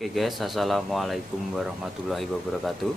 Oke guys, assalamualaikum warahmatullahi wabarakatuh.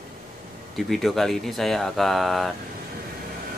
Di video kali ini saya akan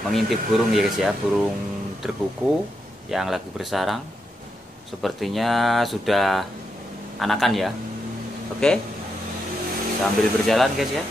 mengintip burung ya guys ya, burung terkuku yang lagi bersarang. Sepertinya sudah anakan ya. Oke, sambil berjalan guys ya.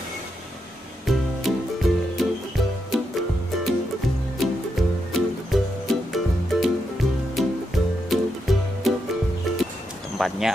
tempatnya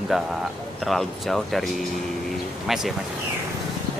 enggak terlalu jauh dari mes ya mas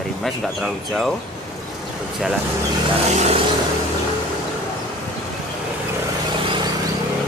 dari mes enggak terlalu jauh berjalan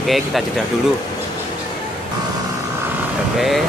oke kita jeda dulu. Oke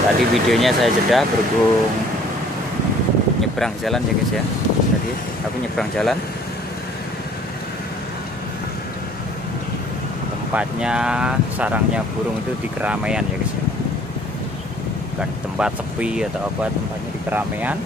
tadi videonya saya jeda berhubung nyebrang jalan ya guys ya. Tadi aku nyebrang jalan. Tempatnya sarangnya burung itu di keramaian ya guys ya bukan tempat sepi atau apa tempatnya di keramaian.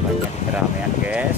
Banyak keramaian guys.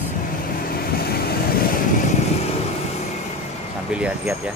Sambil lihat-lihat ya.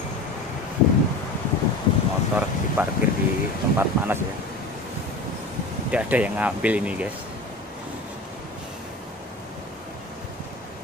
Motor diparkir di tempat panas ya tidak ada yang ngambil ini guys.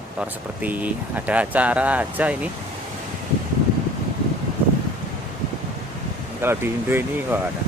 Motor seperti ada acara aja ini. Kalau di Indo ini wah ada.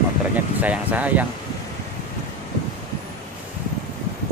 Motornya disayang-sayang.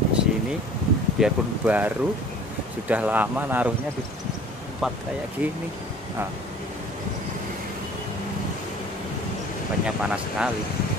Di sini biarpun baru sudah lama naruhnya di tempat kayak gini. Nah, banyak panas sekali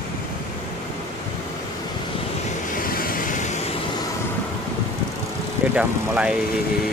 udah mulai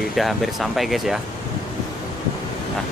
udah hampir sampai guys ya. Nah,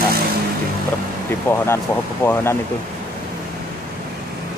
nah di, per- di pohonan pohon pepohonan itu.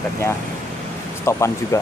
Dekatnya stopan juga.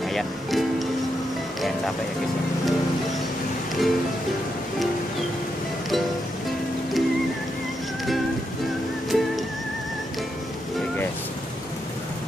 Lumayan. Lumayan capek ya guys ya. Oke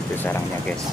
itu sarangnya guys.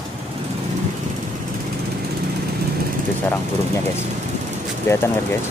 Itu sarang burungnya guys. Kelihatan kan guys?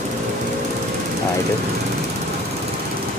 Nah itu.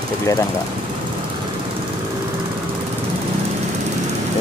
Itu kelihatan nggak? Itu.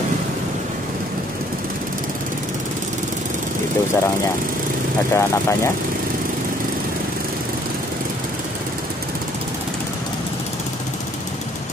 Itu sarangnya. Ada anakannya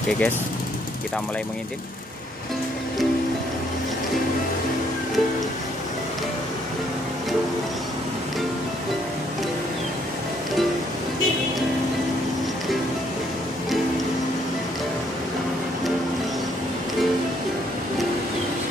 oke guys. Kita mulai mengintip.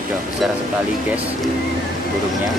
Sudah besar sekali guys burungnya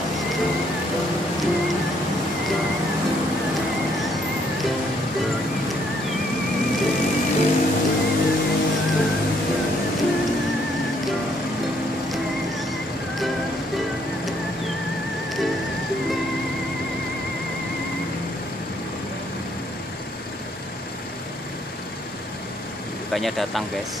indukannya datang guys.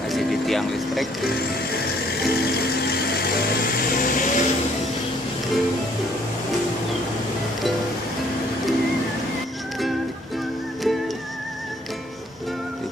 Masih di tiang listrik.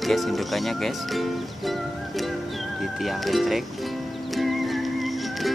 Guys indukannya guys. Di tiang listrik.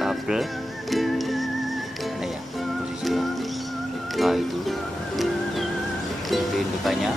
Kabel nah itu itu indukannya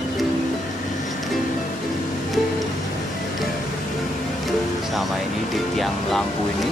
sama ini di tiang lampu ini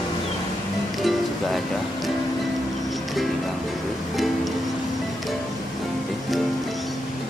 juga ada? Tiang itu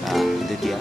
nah itu dia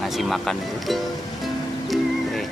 ngasih makan itu. Oke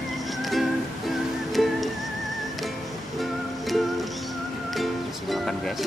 ngasih makan guys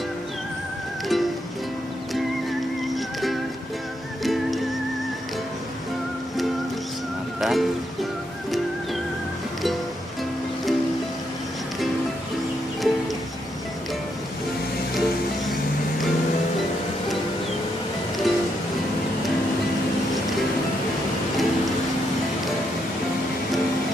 Ngasih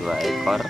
dua ekor.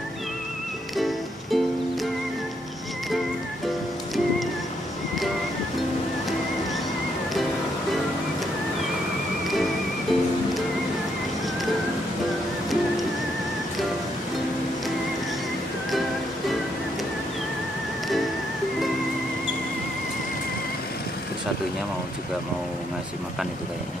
Satunya mau juga mau ngasih makan itu kayaknya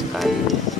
sekali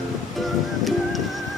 フフフフ。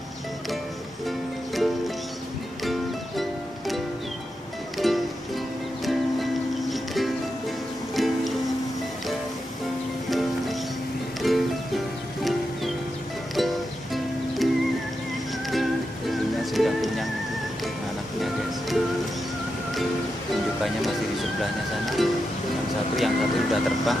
Terbang.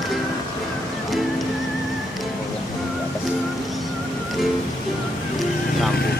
Lampu.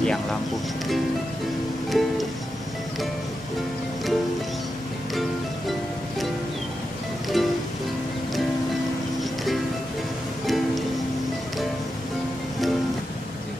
Tiang lampu.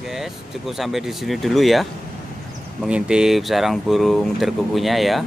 Guys, cukup sampai di sini dulu ya. Mengintip sarang burung terkukunya ya.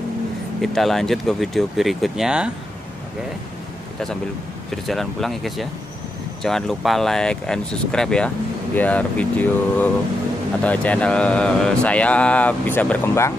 Kita lanjut ke video berikutnya. Oke. Kita sambil berjalan pulang ya guys ya. Jangan lupa like and subscribe ya biar video atau channel saya bisa berkembang.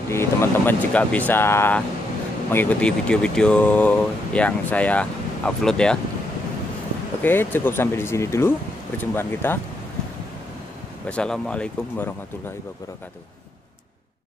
Jadi teman-teman juga bisa mengikuti video-video yang saya upload ya. Oke, cukup sampai di sini dulu perjumpaan kita. Wassalamualaikum warahmatullahi wabarakatuh.